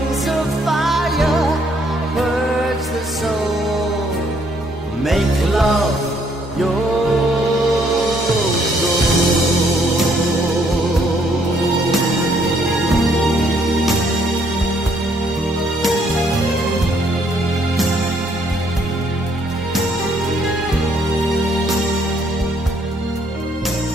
tongues of fire, purge the soul, make love your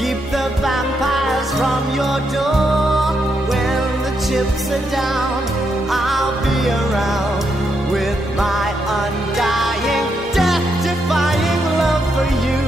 Keep the vampires from your door. When the chips are down, I'll be around with my undying, death-defying love for you.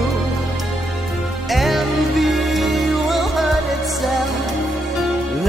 Envy will hurt itself.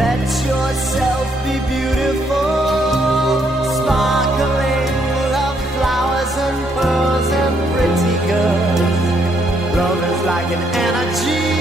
Let yourself be beautiful, sparkling love flowers and pearls and pretty girls. Love is like an energy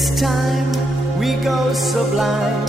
This time we go sublime.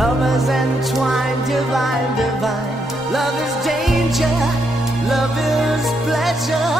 Lovers entwined, divine, divine. Love is danger, love is pleasure.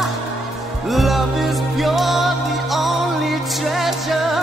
Love is pure, the only treasure.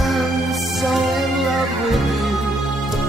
I'm so in love with you,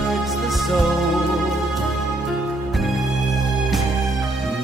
hurts the soul.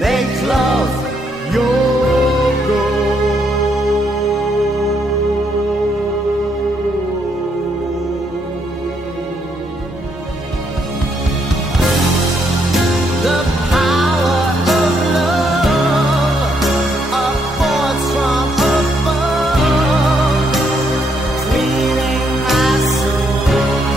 Make love your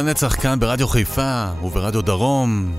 לנצח כאן ברדיו חיפה וברדיו דרום.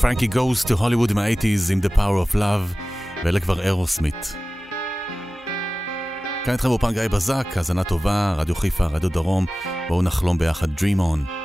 פרנקי גוס to Hollywood עם ה-80's עם The Power of Love, ואלה כבר אירוסמית. כאן איתכם באופן גיא בזק, האזנה טובה, רדיו חיפה, רדיו דרום, בואו נחלום ביחד Dream On.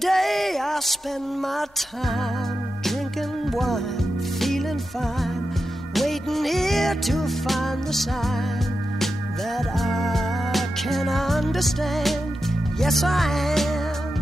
Day I spend my time drinking wine, feeling fine, waiting here to find the sign that I can understand. Yes, I am.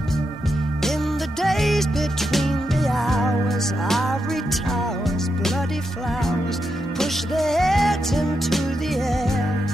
In the days between the hours, ivory towers, bloody flowers push their heads into the air.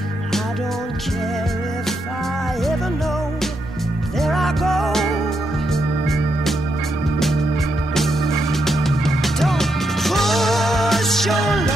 I don't care if I ever know. There I go. your love.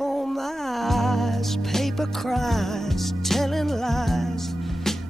Before my eyes, paper cries, telling lies.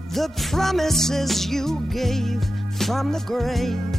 The promises you gave from the grave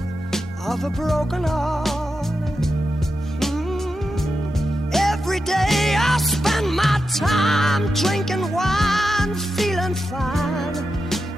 of a broken heart. Mm. Every day I spend my time drinking wine, feeling fine,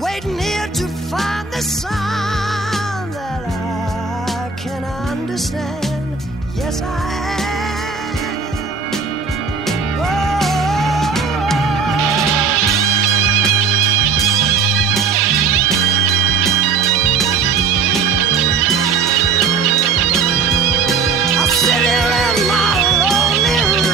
waiting here to find the sign that I can understand. Yes, I am.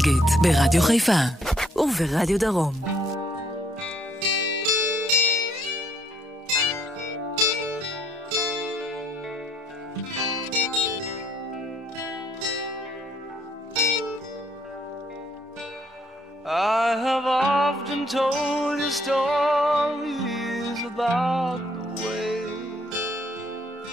נוסטלגית, ברדיו חיפה וברדיו דרום.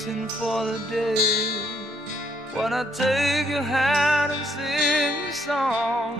Waiting for the day when I take your hand and sing songs, and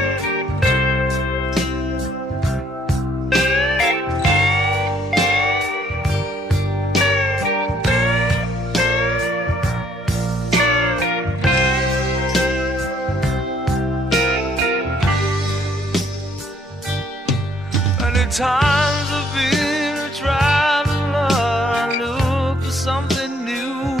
New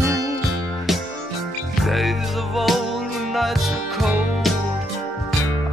days of old when nights were cold.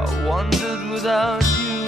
I wandered without you.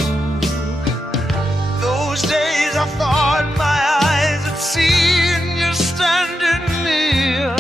Those days I thought my eyes had seen you standing near.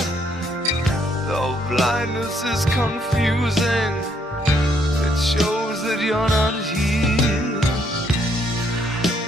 Though blindness is confusing, it shows that you're not here.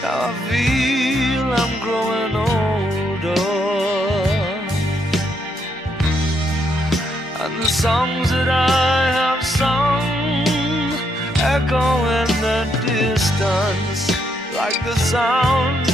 Now I feel I'm growing songs that I have sung echo in the distance like the sound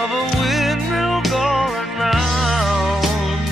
of a windmill going round.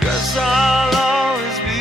Guess I'll always be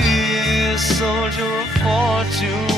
a soldier of fortune.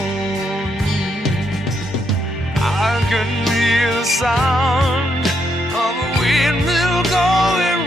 I can hear the sound of a windmill going.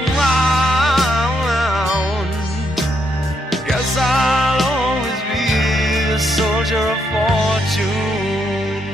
measure of fortune.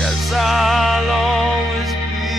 Yes, I'll always be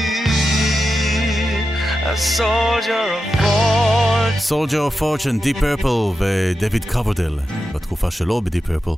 a soldier of fortune. soldier of fortune, Deep Purple ודויד קוברדל בתקופה שלו בדיפ פרפל.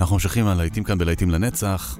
אנחנו ממשיכים על להיטים כאן בלהיטים לנצח.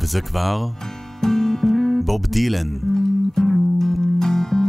וזה כבר בוב דילן.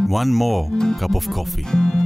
One more cup of coffee.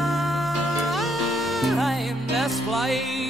timeless flight.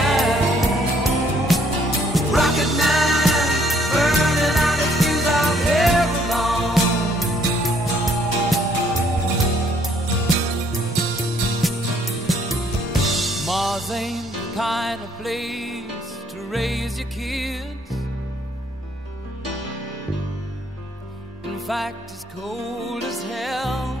Fact it's cold as hell.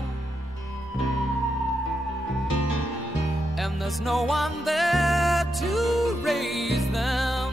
And there's no one there to raise them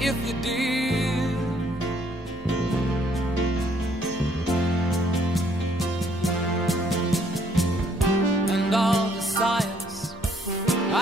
if you did. And all the science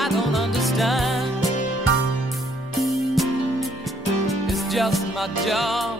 I don't understand. My job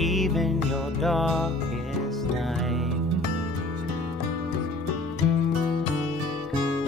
Even your darkest night.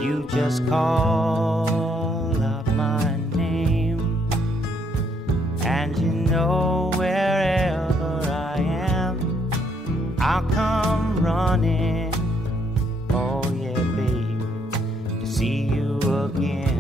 You just call out my name, and you know wherever I am, I'll come running. Oh, yeah, baby, to see you again.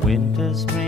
Winter, spring,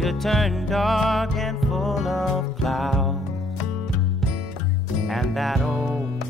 should turn dark and full of clouds, and that old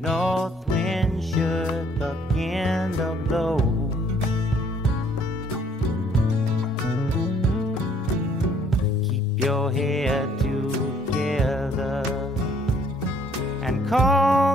north wind should begin to blow. Keep your head together and call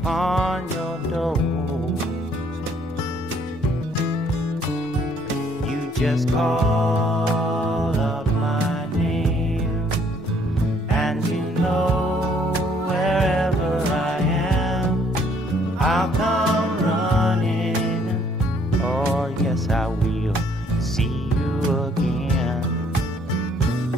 upon your door. You just call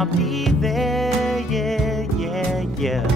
I'll be there. Yeah, yeah, yeah.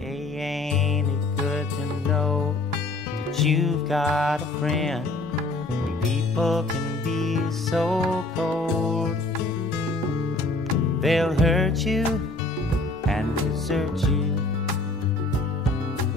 Hey, ain't it good to know that you've got a friend? People can be so cold, they'll hurt you and desert you.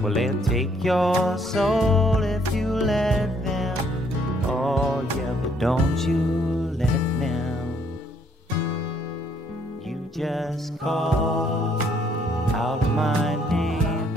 Well, they'll take your soul if you let them. Oh, yeah, but don't you call out my name,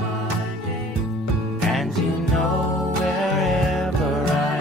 and you know wherever I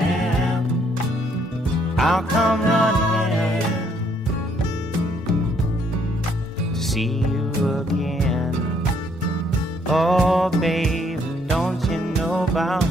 am, I'll come running to see you again. Oh, baby, don't you know about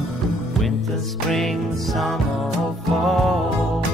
winter, spring, summer, or fall?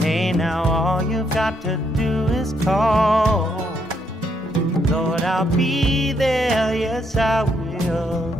Hey, now all you've got to do is call. Lord, I'll be there, yes, I will.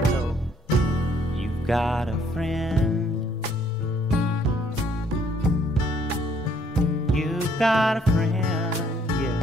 You've got a friend. You've got a friend, yeah.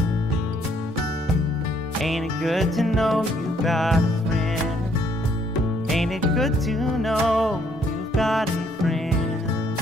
Ain't it good to know you've got a friend? Ain't it good to know you've got a friend?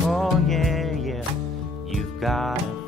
Oh, yeah, yeah, you've got a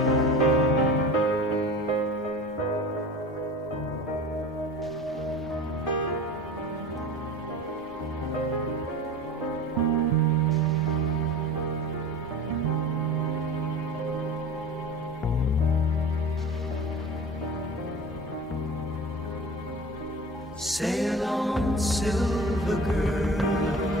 Sail on, silver girl.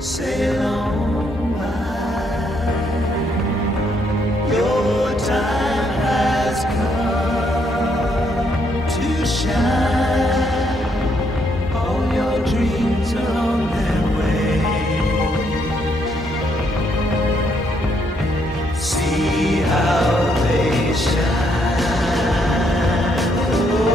Sail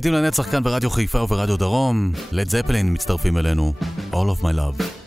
להיטים לנצח כאן ברדיו חיפה וברדיו דרום, לד זפלין מצטרפים אלינו, All of my love.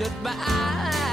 goodbye.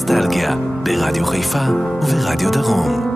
נוסטלגיה, ברדיו חיפה וברדיו דרום.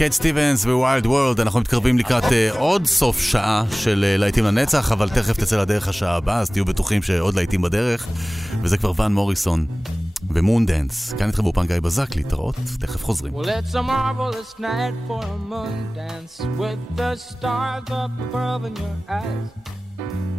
קייט סטיבנס ווילד וורלד, אנחנו מתקרבים לקראת uh, עוד סוף שעה של uh, להיטים לנצח, אבל תכף תצא לדרך השעה הבאה, אז תהיו בטוחים שעוד להיטים בדרך, וזה כבר ון מוריסון ומון דנס. כאן איתכם באופן גיא בזק, להתראות, תכף חוזרים. Well, it's.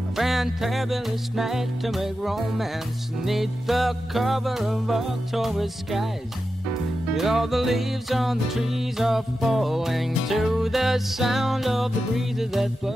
A fantabulous night to make romance neath the cover of October skies. Know, the leaves on the trees are falling to the sound of the breezes that blow.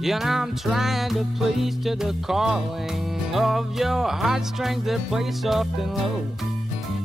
Know, I'm trying to please to the calling of your heartstrings that play soft and low.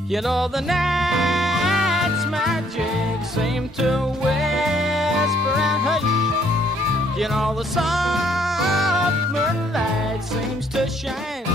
You all the night's magic seemed to whisper and hush. You know, the soft moonlight seems to shine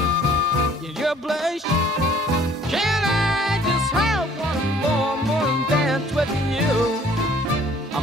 in your blush.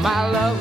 My love?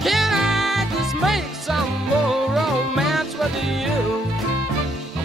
Can I just make some more romance with you,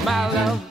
my love?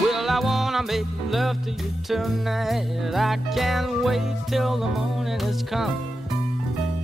Well, I wanna make love to you tonight. I can't wait till the morning has come.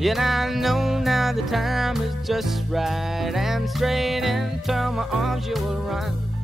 And I know now the time is just right. And straight into my arms you will run.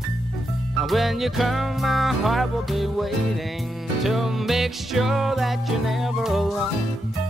And when you come, my heart will be waiting to make sure that you're never alone.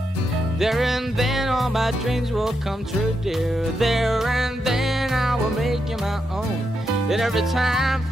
There and then all my dreams will come true, dear. There and then I will make you my own. And every time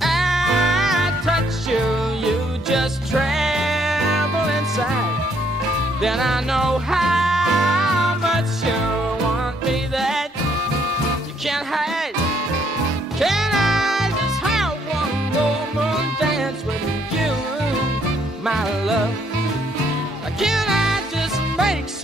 I touch you, you just tremble inside. Then I know how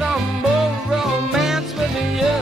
some more romance with you,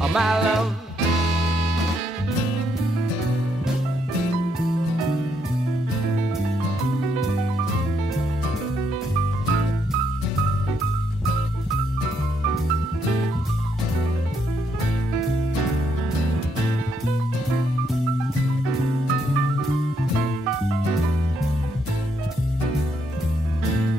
oh, my love?